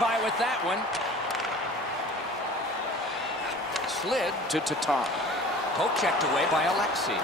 by with that one. Slid to Tatar. Poke checked away by Alexi.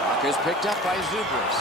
Puck is picked up by Zubrus.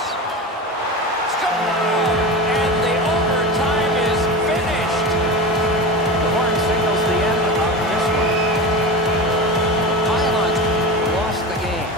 Score! And the overtime is finished. The horn signals the end of this one. The Pylons lost the game.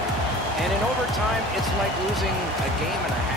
And in overtime, it's like losing a game and a half.